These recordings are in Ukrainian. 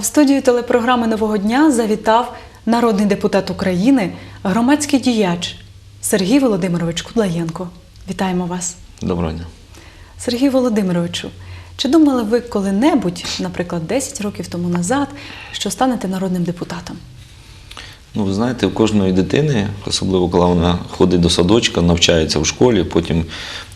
А в студію телепрограми Нового дня завітав народний депутат України, громадський діяч Сергій Володимирович Кудлаєнко. Вітаємо вас. Доброго дня. Сергій Володимировичу, чи думали ви коли-небудь, наприклад, 10 років тому назад, що станете народним депутатом? Ну, ви знаєте, у кожної дитини, особливо коли вона ходить до садочка, навчається в школі, потім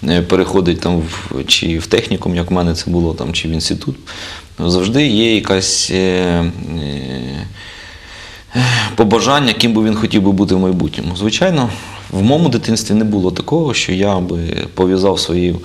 е, переходить там в, чи в технікум, як в мене це було, там, чи в інститут, завжди є якась е, е, побажання, ким би він хотів би бути в майбутньому. Звичайно, в моєму дитинстві не було такого, що я би пов'язав свою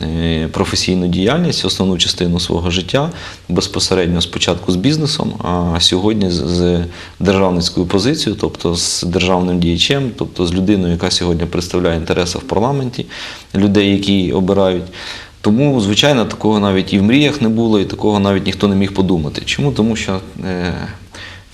е, професійну діяльність, основну частину свого життя безпосередньо спочатку з бізнесом, а сьогодні з державницькою позицією, тобто з державним діячем, тобто з людиною, яка сьогодні представляє інтереси в парламенті, людей, які обирають. Тому, звичайно, такого навіть і в мріях не було, і такого навіть ніхто не міг подумати. Чому? Тому що е,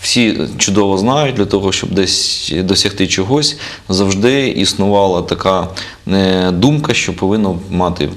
всі чудово знають, для того, щоб десь досягти чогось, завжди існувала така е, думка, що повинно мати е,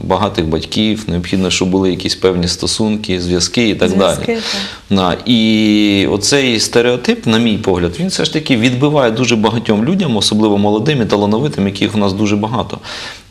багатих батьків, необхідно, щоб були якісь певні стосунки, зв'язки і так Зв'язки, далі. так. І оцей стереотип, на мій погляд, він все ж таки відбиває дуже багатьом людям, особливо молодим і талановитим, яких у нас дуже багато.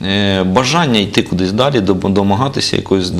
Е, Бажання йти кудись далі, домагатися якоїсь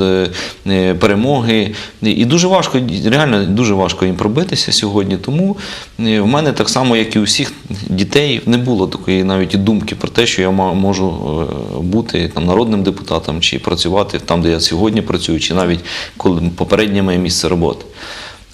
е, перемоги. І- дуже важко, реально дуже важко їм пробитися сьогодні. Тому е, в мене так само, як і у всіх дітей, не було такої навіть думки про те, що я можу бути там, народним депутатом чи працювати там, де я сьогодні працюю, чи навіть коли попереднє моє місце роботи.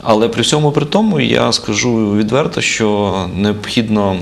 Але при всьому при тому я скажу відверто, що необхідно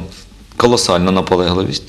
колосальна наполегливість,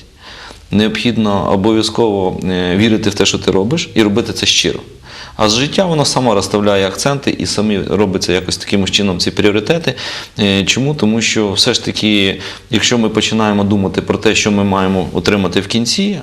необхідно обов'язково е, вірити в те, що ти робиш, і робити це щиро. А з життя воно само розставляє акценти і самі робиться якось таким чином ці пріоритети. Е, Чому? Тому що все ж таки, якщо ми починаємо думати про те, що ми маємо отримати в кінці,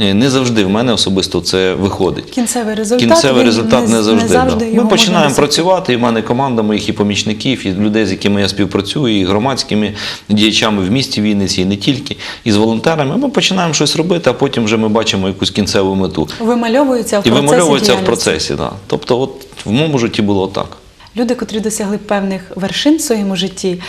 е, не завжди в мене особисто це виходить. Кінцевий результат, Кінцевий результат не, завжди. да. його Ми починаємо працювати, і в мене команда моїх і помічників, і людей, з якими я співпрацюю, і громадськими діячами в місті Вінниці, і не тільки, і з волонтерами. Ми починаємо щось робити, а потім вже ми бачимо якусь кінцеву мету. Вимальовується в І процесі вимальовується в діяльності. Процесі. Да. Тобто, от в моєму житті було так. Люди, котрі досягли певних вершин в своєму житті,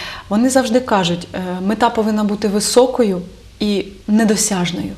вони завжди кажуть, е, мета повинна бути високою і недосяжною.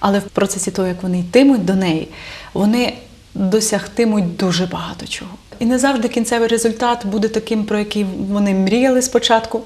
Але в процесі того, як вони йтимуть до неї, вони досягтимуть дуже багато чого. І не завжди кінцевий результат буде таким, про який вони мріяли спочатку,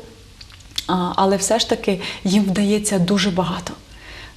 але все ж таки їм вдається дуже багато.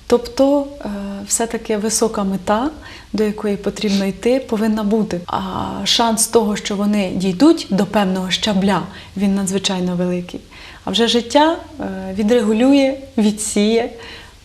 Тобто, е, все-таки висока мета, до якої потрібно йти, повинна бути. А шанс того, що вони дійдуть до певного щабля, він надзвичайно великий. А вже життя е, відрегулює, відсіє,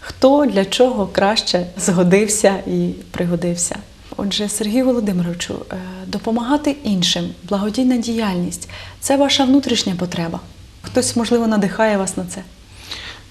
хто для чого краще згодився і пригодився. Отже, Сергію Володимировичу, е, допомагати іншим, благодійна діяльність це ваша внутрішня потреба. Хтось, можливо, надихає вас на це.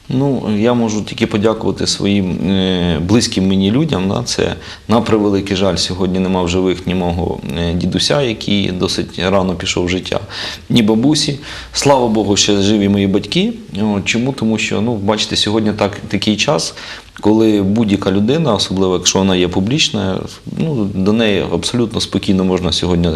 Ну, я можу тільки подякувати своїм е, близьким мені людям. Да. Це на превеликий жаль, сьогодні нема в живих ні мого е, дідуся, який досить рано пішов в життя, ні бабусі. Слава Богу, ще живі мої батьки. Чому? Тому що, ну, бачите, сьогодні так, такий час, коли будь-яка людина, особливо якщо вона є публічна, ну, до неї абсолютно спокійно можна сьогодні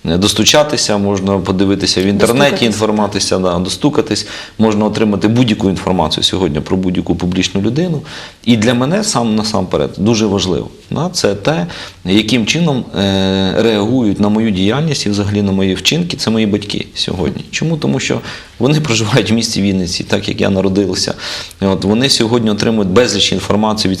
е, достучатися, можна подивитися в інтернеті інформатися, да, достукатись, можна отримати будь-яку інформацію сьогодні про будь-яку публічну людину. І для мене сам насамперед дуже важливо. Це те, яким чином е, реагують на мою діяльність і взагалі на мої вчинки. Це мої батьки сьогодні. Чому? Тому що вони проживають в місті Вінниці, так як я народився. От вони сьогодні отримують безліч інформації від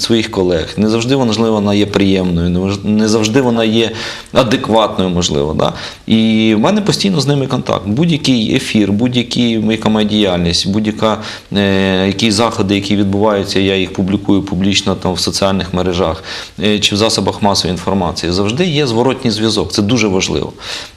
своїх колег. Не завжди можливо, вона є приємною, не завжди вона є адекватною, можливо. Да? І в мене постійно з ними контакт. Будь-який ефір, будь-яка моя діяльність, будь-яка е, які заходи, які відбуваються, я їх публікую публічно там в соціальних мережах е, чи в засобах масової інформації. Завжди є зворотній зв'язок. Це дуже важливо.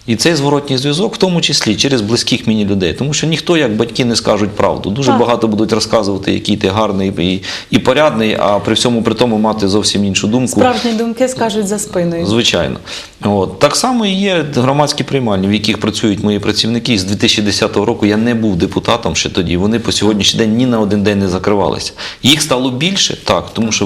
І цей зворотній зв'язок, в тому числі через близьких мені людей, тому що ніхто, як батьки, не скажуть правду. Дуже Так. багато будуть розказувати, який ти гарний і, і порядний, а при всьому при тому мати зовсім іншу думку. Справжні думки скажуть за спиною. Звичайно. От. Так само і є громадські приймальні, в яких працюють мої працівники. З 2010 року я не був депутатом ще тоді. Вони по сьогоднішній день ні на один день не закривалися. Їх стало більше, так, тому що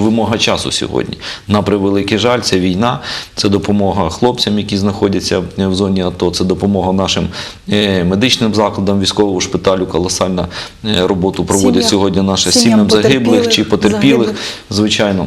вимога часу сьогодні. На превеликий жаль, це війна, це допомога хлопцям, які знаходяться в зоні АТО, це допомога нашим е, медичним закладам, військовому шпиталю, колосальна е, роботу проводять сьогодні наші сім'ям загиблих чи потерпілих, загиблих. звичайно.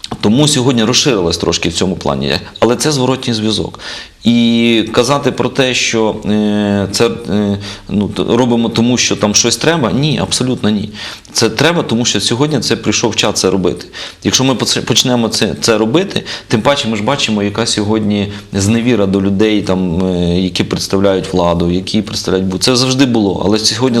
Тому сьогодні розширилось трошки в цьому плані, але це зворотній зв'язок. І казати про те, що е, це е, ну, робимо тому, що там щось треба, ні, абсолютно ні. Це треба, тому що сьогодні це прийшов час це робити. Якщо ми почнемо це, це робити, тим паче ми ж бачимо, яка сьогодні зневіра до людей, там, е, які представляють владу, які представляють бу- Це завжди було, але сьогодні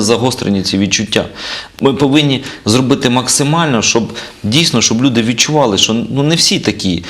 загострені ці відчуття. Ми повинні зробити максимально, щоб дійсно, щоб люди відчували, що ну не всі такі.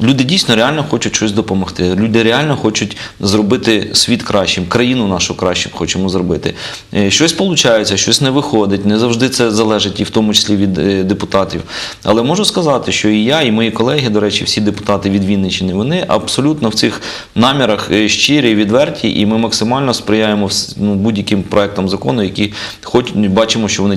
Люди дійсно реально хочуть щось допомогти. Люди реально хочуть зробити світ кращим, країну нашу кращим хочемо зробити. Е, Щось виходить, щось не виходить. Не завжди це залежить і в тому числі від е, депутатів. Але можу сказати, що і я, і мої колеги, до речі, всі депутати від Вінниччини, вони абсолютно в цих намірах е, щирі, відверті, і ми максимально сприяємо ну, будь-яким проектам закону, які хоч бачимо, що вони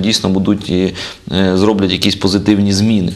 дійсно будуть зроблять якісь позитивні зміни.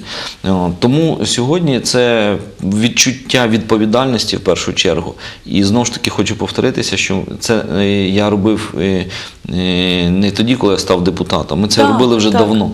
Тому сьогодні це відчуття відповідальності в першу чергу. І знову ж таки хочу повторитися, що це е, я робив е, е, не тоді, коли я став депутатом. Ми це Так, робили вже так. давно.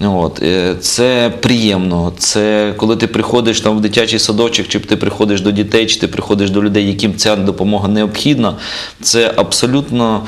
От, це приємно. Це коли ти приходиш там в дитячий садочок, чи ти приходиш до дітей, чи ти приходиш до людей, яким ця допомога необхідна. Це абсолютно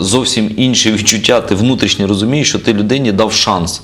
зовсім інше відчуття. Ти внутрішньо розумієш, що ти людині дав шанс.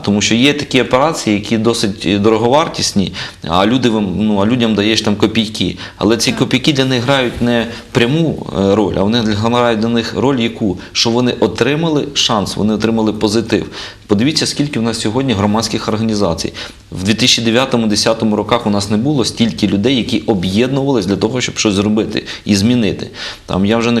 Тому що є такі операції, які досить дороговартісні, а, люди, вам- ну, а людям даєш там копійки. Але ці копійки для них грають не пряму е, роль, а вони грають для них роль яку? Що вони отримали шанс, вони отримали позитив. Подивіться, скільки в нас сьогодні громадських організацій. В 2009-2010 роках у нас не було стільки людей, які об'єднувались для того, щоб щось зробити і змінити. Там я вже не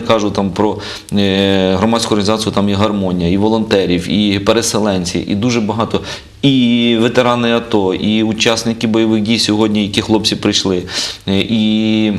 кажу там про е, громадську організацію, там і гармонія, і волонтерів, і переселенці, і дуже багато. І ветерани АТО, і учасники бойових дій сьогодні, які хлопці прийшли, е, і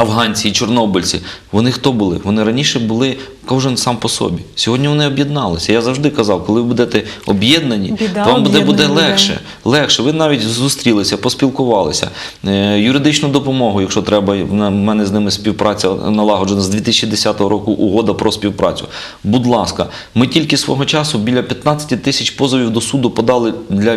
афганці, і чорнобильці. Вони хто були? Вони раніше були кожен сам по собі. Сьогодні вони об'єдналися. Я завжди казав, коли ви будете об'єднані, то вам буде, буде легше. Легше. Ви навіть зустрілися, поспілкувалися. Е, Юридичну допомогу, якщо треба, в мене з ними співпраця налагоджена з 2010 року угода про співпрацю. Будь ласка, ми тільки свого часу біля 15 тисяч позовів до суду подали для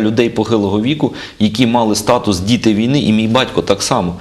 людей похилого віку, які мали статус діти війни, і мій батько так само.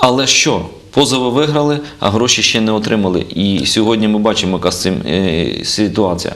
Але що? Позови виграли, а гроші ще не отримали. І сьогодні ми бачимо, яка з цим е, ситуація.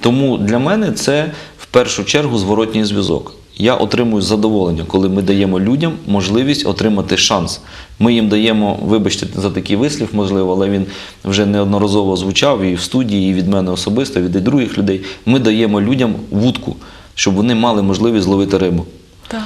Тому для мене це в першу чергу зворотній зв'язок. Я отримую задоволення, коли ми даємо людям можливість отримати шанс. Ми їм даємо, вибачте за такий вислів, можливо, але він вже неодноразово звучав і в студії, і від мене особисто, і від других людей. Ми даємо людям вудку, щоб вони мали можливість зловити рибу. Так.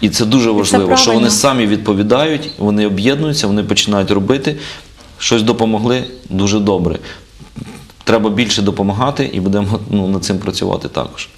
І це дуже це важливо, що вони самі відповідають, вони об'єднуються, вони починають робити. Щось допомогли дуже добре. Треба більше допомагати і будемо ну, над цим працювати також.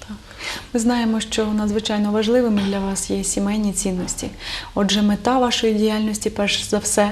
Ми знаємо, що надзвичайно важливими для вас є сімейні цінності. Отже, мета вашої діяльності, перш за все,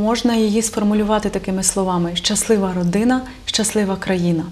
можна її сформулювати такими словами: щаслива родина, щаслива країна.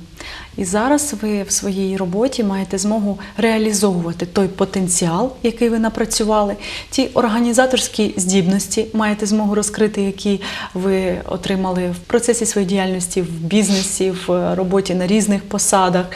І зараз ви в своїй роботі маєте змогу реалізовувати той потенціал, який ви напрацювали, ті організаторські здібності маєте змогу розкрити, які ви отримали в процесі своєї діяльності в бізнесі, в роботі на різних посадах.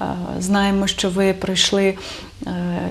Е, Знаємо, що ви пройшли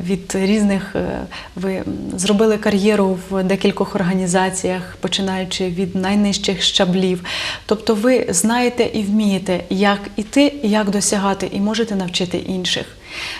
від різних, е, ви зробили кар'єру в декількох організаціях, починаючи від найнижчих щаблів. Тобто ви знаєте і вмієте, як іти, як досягати, і можете навчити інших.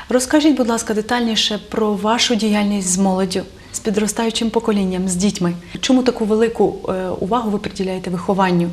Розкажіть, будь ласка, детальніше про вашу діяльність з молоддю, з підростаючим поколінням, з дітьми. Чому таку велику е, увагу ви приділяєте вихованню?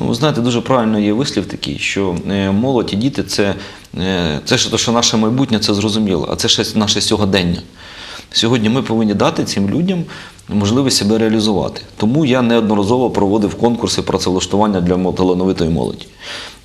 Ну, ви знаєте, дуже правильно є вислів такий, що е, молодь і діти це, е, це що, що наше майбутнє, це зрозуміло, а це ще наше сьогодення. Сьогодні ми повинні дати цим людям можливість себе реалізувати. Тому я неодноразово проводив конкурси працевлаштування для талановитої молоді.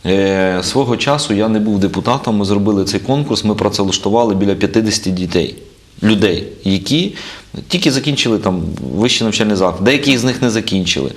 Е, свого часу я не був депутатом, ми зробили цей конкурс, ми працевлаштували біля 50 дітей, людей, які тільки закінчили там вищий навчальний заклад, деякі з них не закінчили.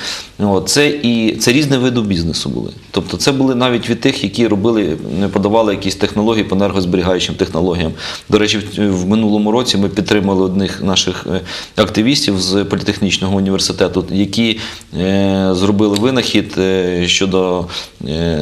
Це і це різні види бізнесу були. Тобто це були навіть від тих, які робили, подавали якісь технології по енергозберігаючим технологіям. До речі, в, минулому році ми підтримали одних наших е, активістів з політехнічного університету, які е, зробили винахід е, щодо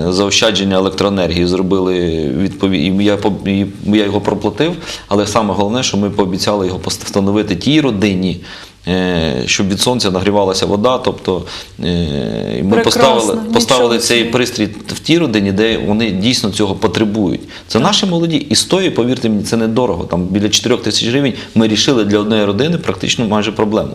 заощадження електроенергії. Зробили відповідь. Я, його проплатив, але саме головне, що ми пообіцяли його пост- встановити тій родині. е, Щоб від сонця нагрівалася вода, тобто е, ми Прекрасно, поставили, поставили цей пристрій в тій родині, де вони дійсно цього потребують. Це наші молоді. І стоїть, повірте мені, це недорого. Там біля 4 тисяч гривень ми рішили для одної родини практично майже проблему.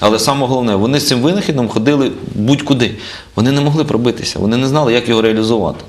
Але саме головне, вони з цим винахідом ходили будь-куди. Вони не могли пробитися, вони не знали, як його реалізувати.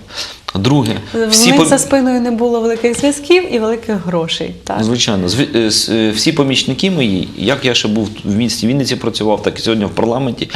Друге, всі В них пом- за спиною не було великих зв'язків і великих грошей. Так? Звичайно, е, е, всі помічники мої, як я ще був в місті Вінниці працював, так і сьогодні в парламенті.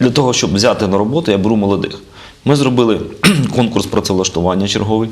Для того, щоб взяти на роботу, я беру молодих. Ми зробили конкурс працевлаштування черговий.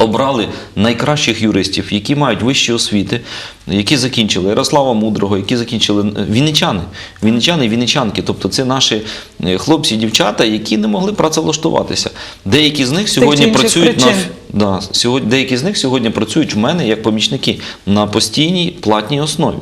Обрали найкращих юристів, які мають вищі освіти, які закінчили Ярослава Мудрого, які закінчили е, вінничани, вінничани і вінничанки. Тобто це наші е, хлопці і дівчата, які не могли працевлаштуватися. Деякі з них сьогодні працюють на. Да, сьогодні, деякі з них сьогодні працюють в мене як помічники на постійній платній основі.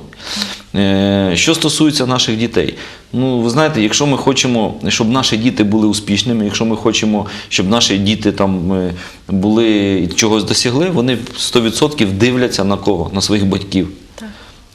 Е, Що стосується наших дітей, ну ви знаєте, якщо ми хочемо, щоб наші діти були успішними, якщо ми хочемо, щоб наші діти там е, були і чогось досягли, вони 100% дивляться на кого? На своїх батьків. Так.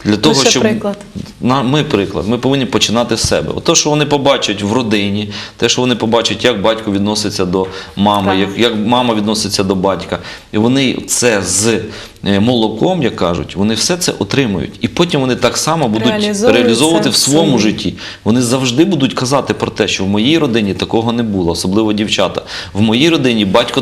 Для того, Лише щоб приклад. На, ми приклад. Ми повинні починати з себе. От те, що вони побачать в родині, те, що вони побачать, як батько відноситься до мами, Так. як, як мама відноситься до батька. І вони це з молоком, як кажуть, вони все це отримують. І потім вони так само будуть реалізовувати в своєму житті. Вони завжди будуть казати про те, що в моїй родині такого не було, особливо дівчата. В моїй родині батько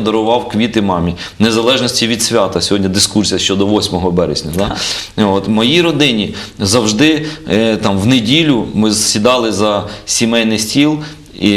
дарував квіти мамі, в незалежності від свята. Сьогодні дискусія щодо 8 березня. Да? От, в моїй родині завжди е, там в неділю ми сідали за сімейний стіл. І,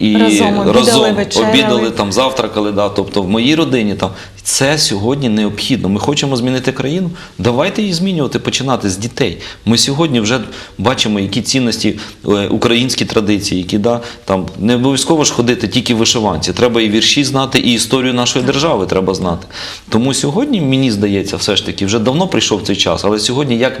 і Разом обідали, вечеряли. обідали, там завтракали. Да. Тобто в моїй родині там це сьогодні необхідно. Ми хочемо змінити країну. Давайте її змінювати, починати з дітей. Ми сьогодні вже бачимо, які цінності е, українські традиції, які да, там не обов'язково ж ходити тільки в вишиванці. Треба і вірші знати, і історію нашої держави треба знати. Тому сьогодні мені здається, все ж таки вже давно прийшов цей час, але сьогодні, як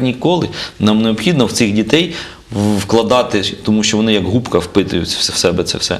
ніколи, нам необхідно в цих дітей вкладати, тому що вони як губка впитують в себе це все.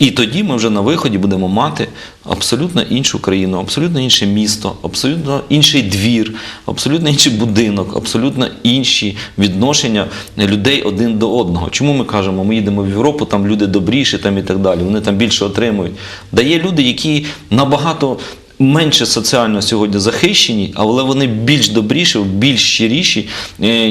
І тоді ми вже на виході будемо мати абсолютно іншу країну, абсолютно інше місто, абсолютно інший двір, абсолютно інший будинок, абсолютно інші відношення людей один до одного. Чому ми кажемо, ми їдемо в Європу, там люди добріші там і так далі, вони там більше отримують. Да є люди, які набагато менше соціально сьогодні захищені, але вони більш добріші, більш щиріші, е,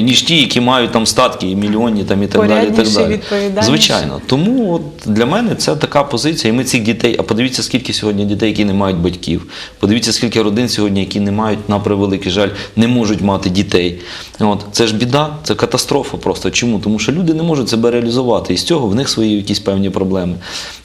ніж ті, які мають там статки і мільйонні там і так далі. І так далі. Звичайно. Тому от для мене це така позиція. І ми цих дітей, а подивіться, скільки сьогодні дітей, які не мають батьків. Подивіться, скільки родин сьогодні, які не мають, на превеликий жаль, не можуть мати дітей. От це ж біда, це катастрофа просто. Чому? Тому що люди не можуть себе реалізувати, і з цього в них свої якісь певні проблеми.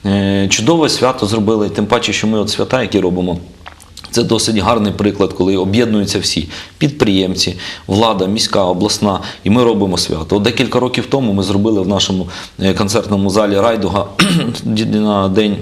Е, чудове свято зробили, тим паче, що ми от свята, які робимо. Це досить гарний приклад, коли об'єднуються всі підприємці, влада, міська, обласна, і ми робимо свято. От декілька років тому ми зробили в нашому е, концертному залі Райдуга на день.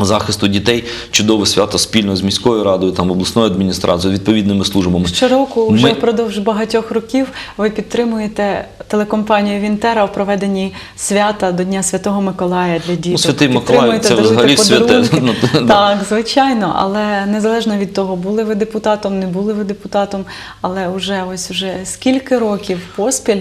Захисту дітей чудове свято спільно з міською радою, там обласною адміністрацією, відповідними службами. Щороку, вже Ми- впродовж багатьох років, ви підтримуєте телекомпанію Вінтера у проведенні свята до Дня Святого Миколая для діток. Ну, Святий Миколай це взагалі святе. Ну. Так, звичайно, але незалежно від того, були ви депутатом, не були ви депутатом, але вже ось вже скільки років поспіль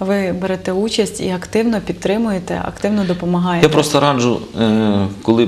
ви берете участь і активно підтримуєте, активно допомагаєте. Я просто раджу, е, коли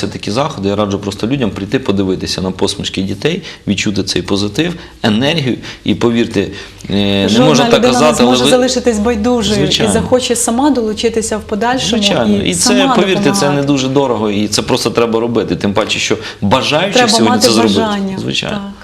відбуваються такі заходи, я раджу просто людям прийти подивитися на посмішки дітей, відчути цей позитив, енергію. І повірте, е, не Жодна можна так людина казати, не зможе але залишитись байдужою Звичайно. і захоче сама долучитися в подальшому. Звичайно, і, і це, сама повірте, це не дуже дорого, і це просто треба робити. Тим паче, що бажаючих Треба сьогодні мати це бажання. зробити. Звичайно. Так.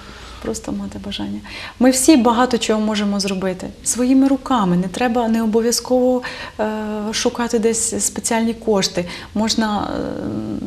Просто мати бажання. Ми всі багато чого можемо зробити своїми руками. Не треба не обов'язково е, шукати десь спеціальні кошти. Можна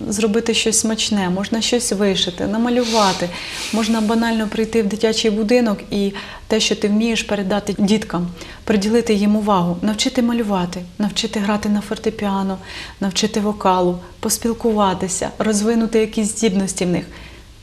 е, зробити щось смачне, можна щось вишити, намалювати. Можна банально прийти в дитячий будинок і те, що ти вмієш передати діткам, приділити їм увагу, навчити малювати, навчити грати на фортепіано, навчити вокалу, поспілкуватися, розвинути якісь здібності в них,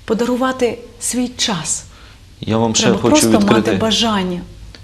подарувати свій час. Я вам ще Треба хочу просто відкрити. мати бажання.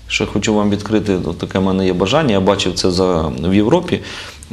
Ще хочу вам відкрити, таке в мене є бажання. Я бачив це за, в Європі.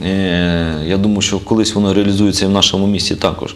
Е, я думаю, що колись воно реалізується і в нашому місті також.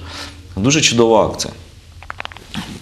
Дуже чудова акція.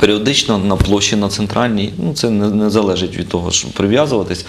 Періодично на площі на центральній, ну це не, не залежить від того, щоб прив'язуватись,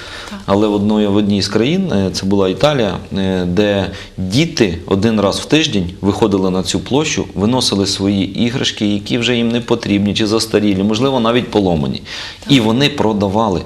але в одної в одній з країн, е, це була Італія, е, де діти один раз в тиждень виходили на цю площу, виносили свої іграшки, які вже їм не потрібні чи застарілі, можливо, навіть поломані. І вони продавали.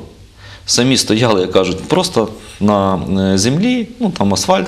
Самі стояли, як кажуть, просто на е, землі, ну там асфальт.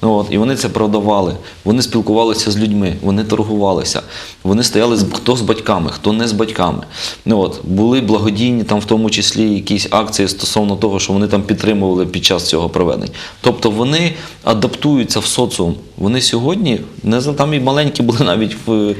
От, і вони це продавали. Вони спілкувалися з людьми, вони торгувалися. Вони стояли з хто з батьками, хто не з батьками. Ну, от, були благодійні, там в тому числі якісь акції стосовно того, що вони там підтримували під час цього проведення. Тобто вони адаптуються в соціум. Вони сьогодні не за- там і маленькі були навіть в,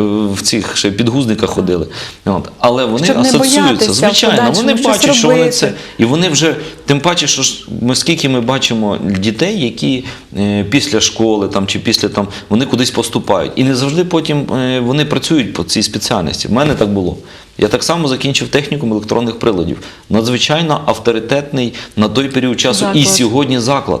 в цих ще підгузниках ходили. От. Але вони Щоб асоціюються. боятися Звичайно, вони бачать, що вони це. І вони вже, тим паче, що ж ми скільки ми бачимо дітей, які е, після школи там, чи після там, вони кудись поступають. І не завжди потім е, вони працюють по цій спеціальності. В мене так було. Я так само закінчив технікум електронних приладів. Надзвичайно авторитетний на той період часу і сьогодні заклад.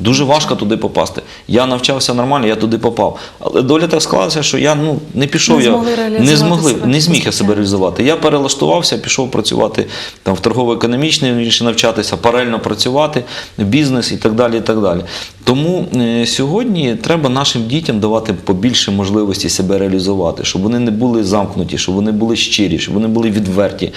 Дуже важко туди попасти. Я навчався нормально, я туди попав. Але доля так склалася, що я ну, не пішов. Не я, змогли не змогли, не зміг я себе реалізувати. Я перелаштувався, пішов працювати там в торгово-економічний навчатися, паралельно працювати, бізнес і так далі. І так далі. Тому е, сьогодні треба нашим дітям давати побільше можливості себе реалізувати, щоб вони не були замкнуті, щоб вони були щирі, щоб вони були відверті,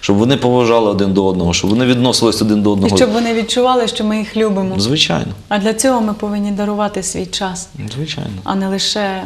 щоб вони поважали один до одного, щоб вони відносились один до одного. І щоб вони відчували, що ми їх любимо. Звичайно, А для цього ми повинні дарувати свій час, звичайно. а не лише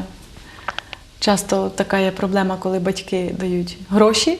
часто така є проблема, коли батьки дають гроші,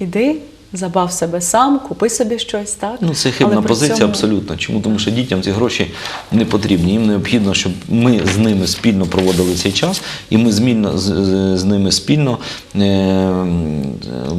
іди, забав себе сам, купи собі щось, так? Ну, це хибна Але позиція цьому- абсолютно. Чому? Тому що дітям ці гроші не потрібні. Їм необхідно, щоб ми з ними спільно проводили цей час, і ми змільно, з, з- з ними спільно. Е,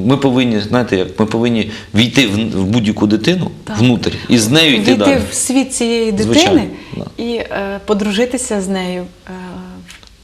ми повинні, знаєте, як ми повинні війти в, в будь-яку дитину Так. внутрі і з нею йти Війти далі. в світ цієї дитини Звичайно, і е, подружитися з нею.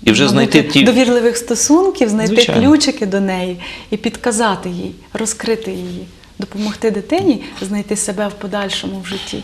І вже знайти ті- довірливих стосунків, знайти Звичайно. ключики до неї і підказати їй, розкрити її, допомогти дитині знайти себе в подальшому в житті.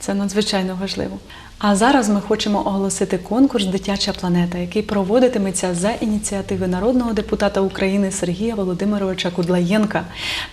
Це надзвичайно важливо. А зараз ми хочемо оголосити конкурс Дитяча планета, який проводитиметься за ініціативи народного депутата України Сергія Володимировича Кудлаєнка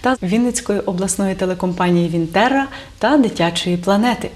та Вінницької обласної телекомпанії Вінтерра та Дитячої планети.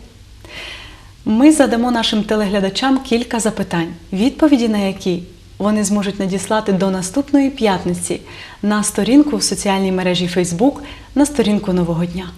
Ми задамо нашим телеглядачам кілька запитань, відповіді на які вони зможуть надіслати до наступної п'ятниці на сторінку в соціальній мережі Facebook на сторінку нового дня.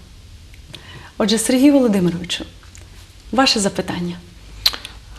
Отже, Сергій Володимировичу, ваше запитання.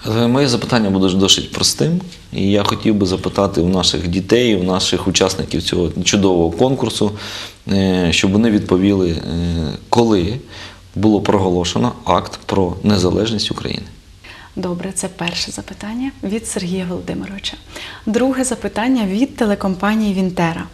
Е, Моє запитання буде досить простим, і я хотів би запитати у наших дітей, у наших учасників цього чудового конкурсу, е, щоб вони відповіли, е, коли було проголошено акт про незалежність України. Добре, це перше запитання від Сергія Володимировича. Друге запитання від телекомпанії Вінтера.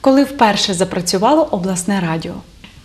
Коли вперше запрацювало обласне радіо?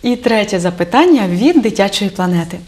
І третє запитання від дитячої планети.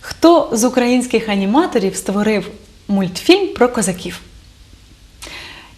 Хто з українських аніматорів створив мультфільм про козаків?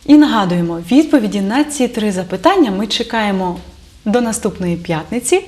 І нагадуємо, відповіді на ці три запитання ми чекаємо до наступної п'ятниці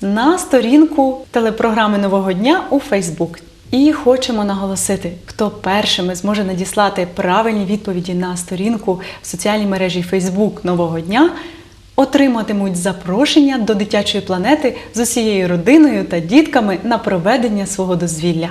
на сторінку телепрограми Нового дня у Фейсбук. І хочемо наголосити, хто першими зможе надіслати правильні відповіді на сторінку в соціальній мережі Фейсбук Нового дня, отриматимуть запрошення до дитячої планети з усією родиною та дітками на проведення свого дозвілля.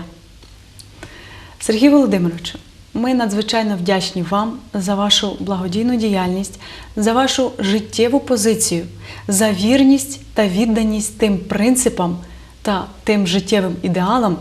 Сергій Володимировичу, ми надзвичайно вдячні вам за вашу благодійну діяльність, за вашу життєву позицію, за вірність та відданість тим принципам та тим життєвим ідеалам,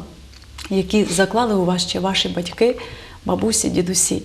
які заклали у вас ще ваші батьки, бабусі, дідусі.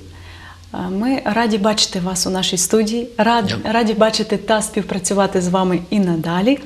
Е, Ми раді бачити вас у нашій студії, рад, Дякую. раді бачити та співпрацювати з вами і надалі.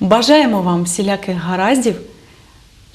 Бажаємо вам всіляких гараздів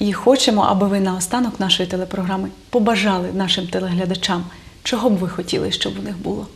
і хочемо, аби ви наостанок нашої телепрограми побажали нашим телеглядачам, чого б ви хотіли, щоб у них було.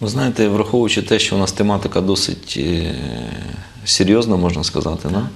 Ви знаєте, враховуючи те, що у нас тематика досить е, серйозна, можна сказати, да?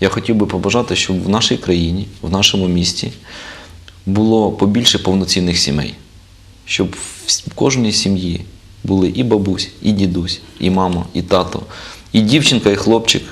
я хотів би побажати, щоб в нашій країні, в нашому місті було побільше повноцінних сімей, щоб в кожній сім'ї були і бабусь, і дідусь, і мама, і тато, і дівчинка, і хлопчик.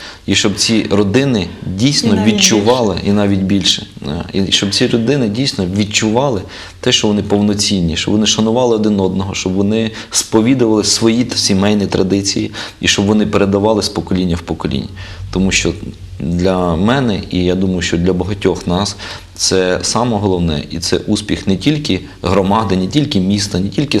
І щоб ці родини дійсно відчували, і навіть більше. е, І щоб ці родини дійсно відчували те, що вони повноцінні, щоб вони шанували один одного, щоб вони сповідували свої сімейні традиції і щоб вони передавали з покоління в покоління. Тому що для мене, і я думаю, що для багатьох нас це саме головне, і це успіх не тільки громади, не тільки міста, не тільки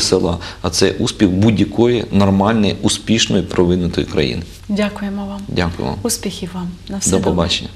села, а це успіх будь-якої нормальної, успішної, провинутої країни. Дякуємо вам. Дякую вам. Успіхів вам на все До добре. побачення.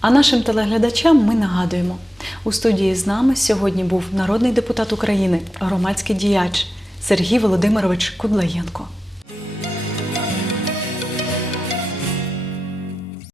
А нашим телеглядачам ми нагадуємо: у студії з нами сьогодні був народний депутат України, громадський діяч Сергій Володимирович Кудлаєнко.